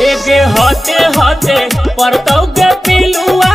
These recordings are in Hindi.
हेगे हते पर परतौ गे पिलुआ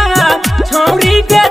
छौरी के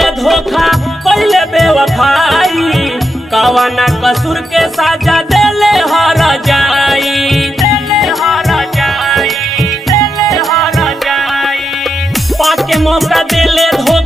देले धोखा, पहले बेवफाई। कवाना कसूर के साजा देले हर जाई। पाके मौका दिले धोखा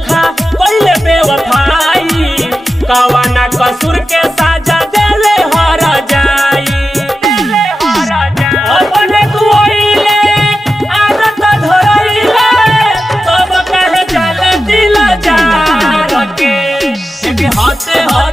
के हाथे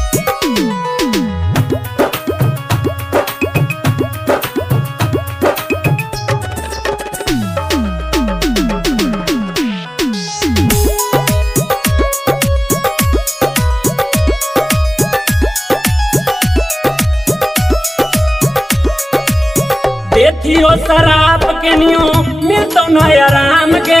देखियो शराब के नियो मिलतो न आराम के।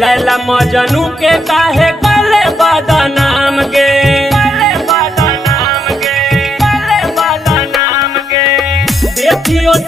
लैला मजनू के काहे करे बदनाम के।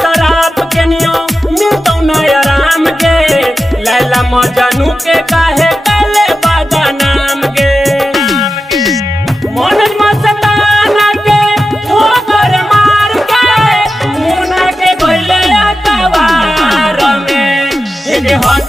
शराब के नियो मिलतो न आराम के। लैला मजनू के काहे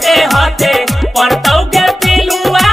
होते हटे परतौ के पिलुआ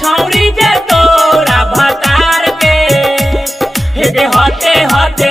छौरी के तोरा भतार के। हे होते होते